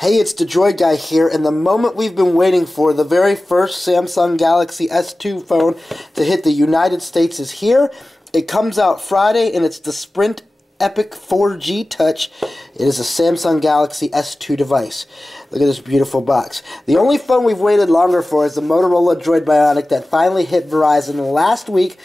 Hey, it's the Droid Guy here, and the moment we've been waiting for, the very first Samsung Galaxy S2 phone to hit the United States is here. It comes out Friday, and it's the Sprint Epic 4G Touch. It is a Samsung Galaxy S2 device. Look at this beautiful box. The only phone we've waited longer for is the Motorola Droid Bionic that finally hit Verizon last week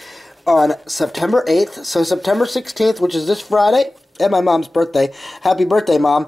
on September 8th. So September 16th, which is this Friday, and my mom's birthday. Happy birthday, Mom.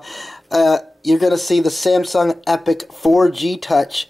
Uh, you're going to see the Samsung Epic 4G Touch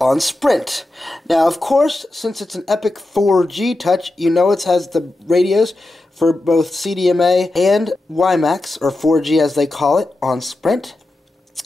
on Sprint. Now, of course, since it's an Epic 4G Touch, you know it has the radios for both CDMA and WiMAX, or 4G as they call it, on Sprint.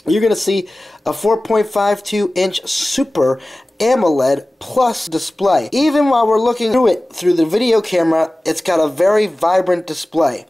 You're going to see a 4.52 inch Super AMOLED Plus display. Even while we're looking through it through the video camera, it's got a very vibrant display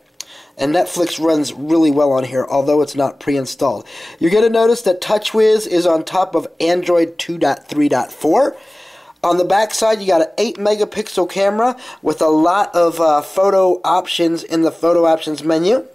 and Netflix runs really well on here, although it's not pre-installed. You're going to notice that TouchWiz is on top of Android 2.3.4. On the back side, you got an 8 megapixel camera with a lot of uh, photo options in the photo options menu.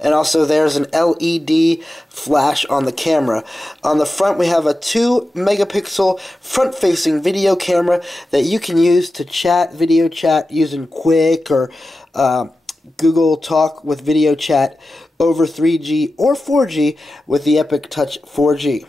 And also there's an LED flash on the camera. On the front we have a 2 megapixel front facing video camera that you can use to chat, video chat using Qik or uh, Google Talk with video chat over 3G or 4G with the Epic Touch 4G.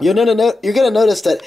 You're going to notice that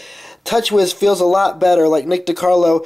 TouchWiz feels a lot better, like Nick DiCarlo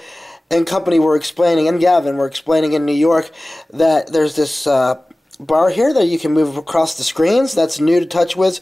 and company were explaining, and Gavin were explaining in New York, that there's this uh, bar here that you can move across the screens. That's new to TouchWiz.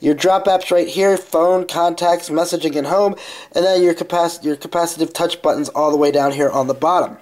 Your drop apps right here, phone, contacts, messaging, and home, and then your, capac- your capacitive touch buttons all the way down here on the bottom.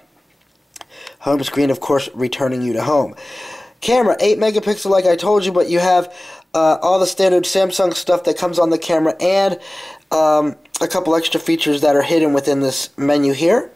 Home screen, of course, returning you to home. Camera, 8 megapixel like I told you, but you have uh, all the standard Samsung stuff that comes on the camera and um, a couple extra features that are hidden within this menu here.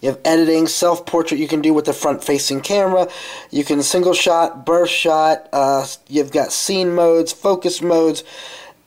You have editing, self-portrait you can do with the front-facing camera. You can single shot, burst shot. Uh, you've got scene modes, focus modes,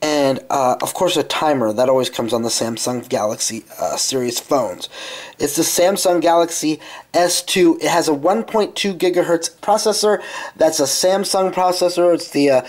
and uh, of course a timer that always comes on the Samsung Galaxy uh, series phones. It's the Samsung Galaxy S2. It has a 1.2 gigahertz processor. That's a Samsung processor. It's the uh,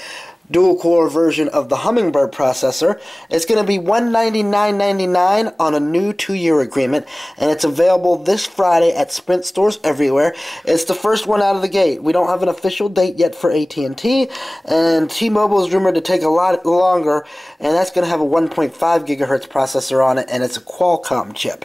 dual core version of the Hummingbird processor. It's going to be $199.99 on a new two year agreement, and it's available this Friday at Sprint stores everywhere. It's the first one out of the gate. We don't have an official date yet for AT&T, and T-Mobile is rumored to take a lot longer, and that's going to have a 1.5 gigahertz processor on it, and it's a Qualcomm chip.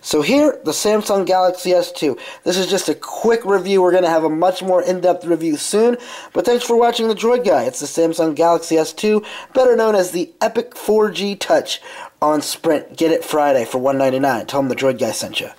So here, the Samsung Galaxy S2. This is just a quick review. We're going to have a much more in-depth review soon, but thanks for watching the Droid Guy. It's the Samsung Samsung Galaxy S2, better known as the Epic 4G Touch on Sprint. Get it Friday for 199. Tell them the Droid Guy sent you.